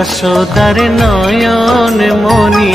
যশোদার নয়ন মনি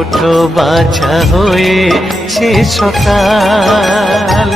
ওঠো বাছা হয়ে সে সকাল।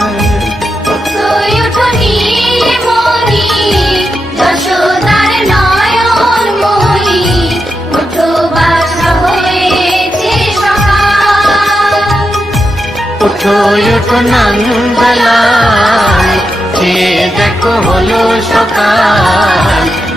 ওঠো ওঠো নন্দলাল যে দেখো হলো সকাল।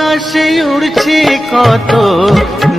আকাশে উড়ছে কত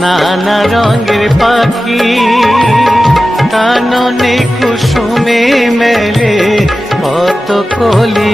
নানা রঙের পাখি। কাননে কুসুমে মেলে কত কলি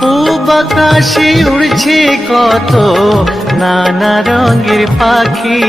পূব আকাশে উড়ছে কত নানা রঙের পাখি।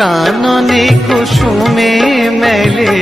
কাননে কুসুমে মেলে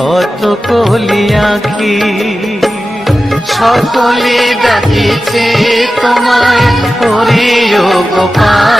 কত কলি আঁকি সকলে ডাকিছে তোমায় হরিও গোপাল।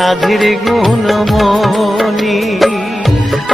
সাধীর গুণমণি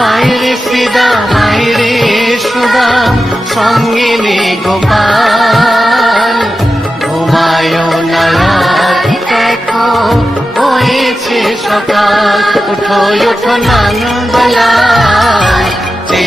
আয়রে সিদা মায়রে সুদাম সঙ্গে নে গোপাল। ঘুমায় দেখো, হয়েছে সকাল। উঠো উঠো নন্দলাল যে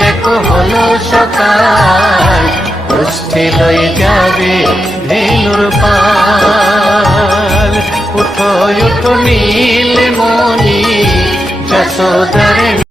দেখো হলো সকাল গোষ্ঠী লয়ে যাবে উঠো উঠো নীল মনি যশোদার